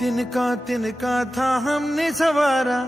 तिनका तिनका था हमने सवारा।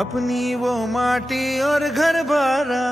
अपनी वो माटी और घर बारा।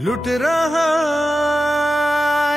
लुट रहा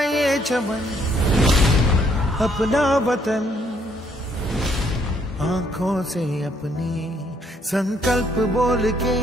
ये चमन, अपना वतन। आँखों से अपनी संकल्प बोल के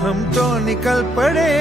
हम तो निकल पड़े।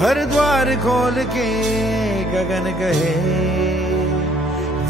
हर द्वार खोल के गगन कहे।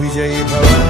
विजयी भवन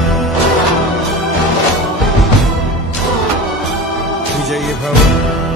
विजयी भवन